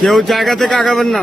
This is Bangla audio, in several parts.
কেউ কেউ জায়গা থেকে আগাবেন না।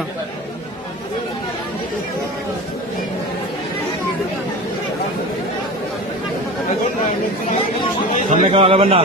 সামনে কেউ আগাবেন না?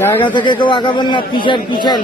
জায়গা থেকে কেউ আগাবেন না পিছন পিছন।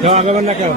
কেউ আগাবেন না কেউ?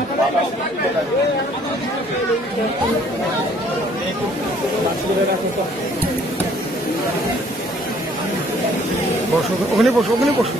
বসো ওখানে বসো ওখানে বসো।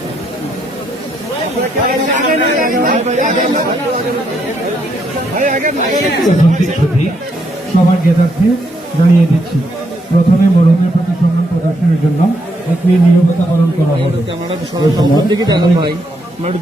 সবার জ্ঞাতার্থে জানিয়ে দিচ্ছি। প্রথমে মরহুমের প্রতি সম্মান প্রদর্শনের জন্য একটি নিরবতা পালন করা হবে।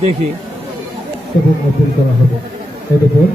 দেখি। অর্পণ করা হবে। এরপর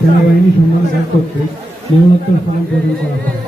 সেনাবাহিনী সম্মান ত্যাগ কর্তৃক মরণোত্তর সালাম প্রদান করা হবে।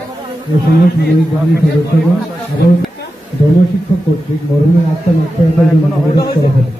এ সময় সামরিক বাহিনীর সদস্যগণ এবং ধর্মশিক্ষক কর্তৃক মরণের আত্মা জন্য অনুরোধ করা হবে।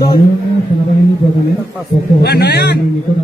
মাননীয় সেনাবাহিনী প্রধানের পক্ষ হতে ধর্মের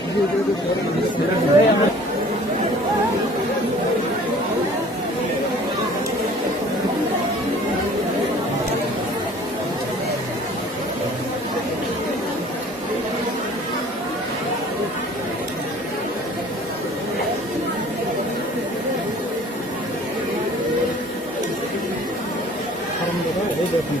সম্পন্ন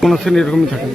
কোন শ্রেণি এরকমই থাকে?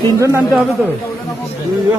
তিনজন নামতে হবে তো?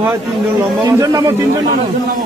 হয় তিনজন নামো তিনজন নামো।